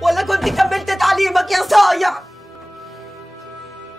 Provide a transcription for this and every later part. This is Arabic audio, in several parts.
ولا كنت كملت تعليمك يا صايع.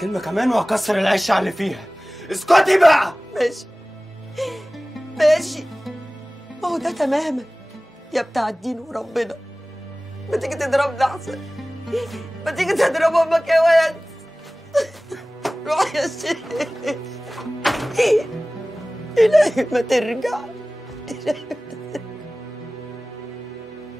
كلمة كمان وهكسر العش على اللي فيها. اسكتي بقى. ماشي. ماشي. ما هو ده تماما يا بتاع الدين وربنا. ما تيجي تضربنا احسن ما تيجي تضرب أمك يا واد روح يا شيخ. إلهي ما ترجع.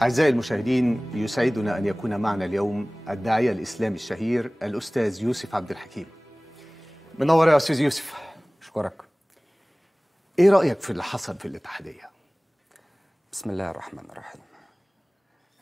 أعزائي المشاهدين يسعدنا أن يكون معنا اليوم الداعية الإسلامي الشهير الأستاذ يوسف عبد الحكيم. منور يا أستاذ يوسف. أشكرك. إيه رأيك في اللي حصل في الاتحادية؟ بسم الله الرحمن الرحيم.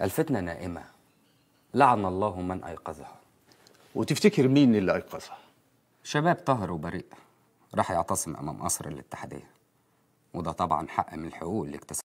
الفتنة نائمة. لعن الله من أيقظها. وتفتكر مين اللي أيقظها؟ شباب طاهر وبريء. راح يعتصم أمام قصر الاتحادية. وده طبعا حق من الحقوق اللي اكتسبها